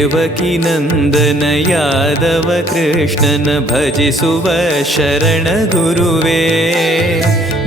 देवकी नन्दन यादव कृष्णन भजिसुव शरणगुरुवे शरण गुरुवे।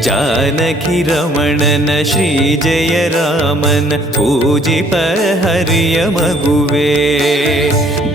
जनकी रमणन श्री जय रामन पूजिपहर्य मगुवे।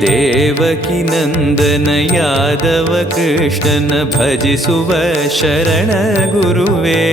देवकी नन्दन यादव कृष्णन भजिसुव शरणगुरुवे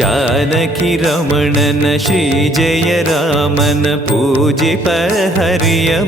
जानकिरमणन श्रीजय रामन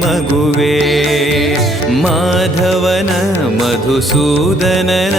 मगुवे। माधवन मधुसूदनन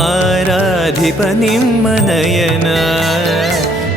आराधिपनिम्मनयन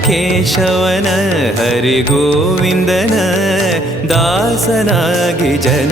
केशवन हरिगोविन्दन दासनागि दासनागिजन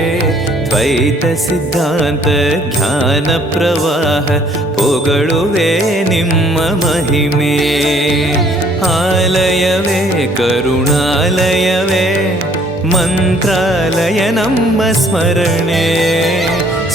ದ್ವೈತ ಸಿದ್ಧಾಂತ ಜ್ಞಾನ ಪ್ರವಾಹ ಪೊಗಳುವೆ ನಿಮ್ಮ ಮಹಿಮೆ. ಆಲಯವೇ, ಕರುಣಾಲಯವೇ, ಮಂತ್ರಾಲಯ ನಮ್ಮ ಸ್ಮರಣೆ.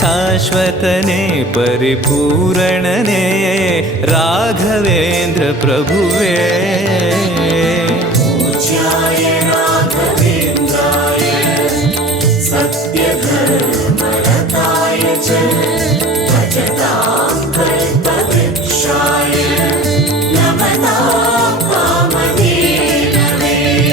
ಶಾಶ್ವತನೇ, ಪರಿಪೂರಣನೇ, ರಾಘವೇಂದ್ರ ಪ್ರಭುವೇ.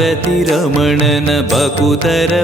रति रमणन बकुतरपुरयुवयोगि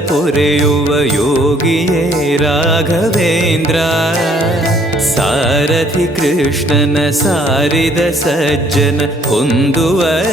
राघवेन्द्रा सारथि कृष्णन सारिदसज्जन कुन्दुवज्ञानसान्द्रा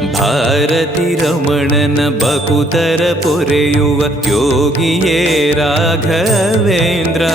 भारति रमणन बकुतरपुरे युव योगिये राघवेन्द्र।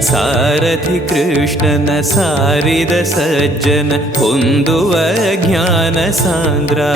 सारथि कृष्णन सारिद सारिदसज्जन पुन्दुवज्ञान सान्द्रा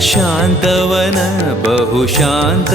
शान्तवन बहु शान्त